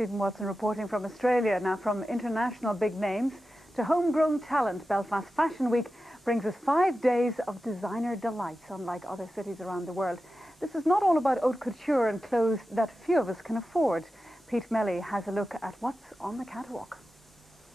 Stephen Watson reporting from Australia. Now, from international big names to homegrown talent, Belfast Fashion Week brings us five days of designer delights, unlike other cities around the world. This is not all about haute couture and clothes that few of us can afford. Pete Melly has a look at what's on the catwalk.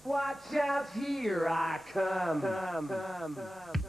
Watch out, here I come. come, come, come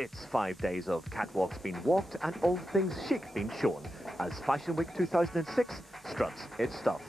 it's five days of catwalks being walked and all things chic being shown as Fashion Week 2006 struts its stuff.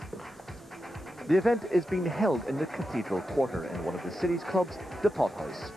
The event is being held in the Cathedral Quarter in one of the city's clubs, the Potthouse.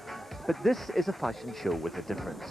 But this is a fashion show with a difference.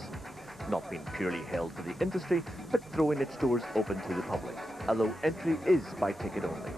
Not being purely held for the industry, but throwing its doors open to the public, although entry is by ticket only.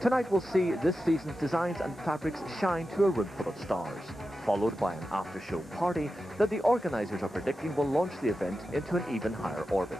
Tonight we'll see this season's designs and fabrics shine to a room full of stars, followed by an after-show party that the organisers are predicting will launch the event into an even higher orbit.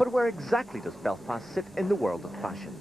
But where exactly does Belfast sit in the world of fashion?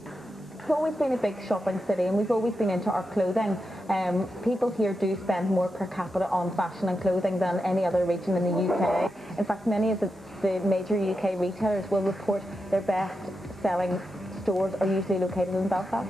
It's always been a big shopping city and we've always been into our clothing. Um, people here do spend more per capita on fashion and clothing than any other region in the UK. In fact, many of the the major UK retailers will report their best selling stores are usually located in Belfast.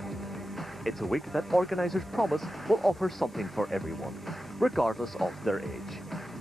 It's a week that organisers promise will offer something for everyone, regardless of their age.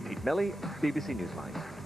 Pete Melly, BBC Newsline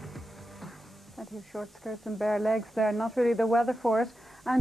short skirts and bare legs there, not really the weather for it. And